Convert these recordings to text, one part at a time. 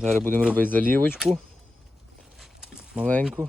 Зараз будемо робити залівочку. Маленьку.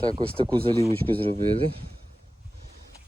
Так, ось таку залівочку зробили.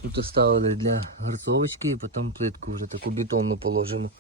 Тут оставили для гарцовочки і потім плитку вже таку бетонну положимо.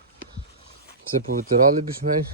Все повитирали більш-менш.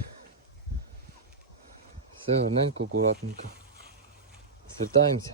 Все гарненько, акуратненько. Звертаємося.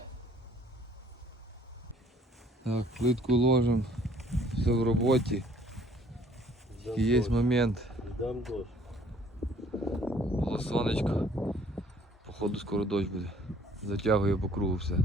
Так, плитку ложимо. Все в роботі. І є момент. Ждем дощ. Було сонечко. Походу скоро дощ буде. Затягує по кругу все.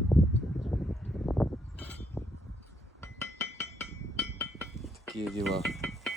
Такі діла.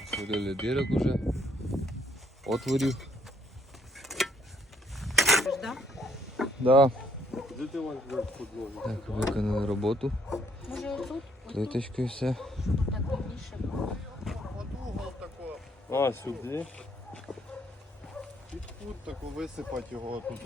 Створили дирок уже. Отворів. Да? Да. Так, виконали роботу. Може отут? Плиточкою все. Щоб так було. А, сюди. Під кут таку висипати його тут.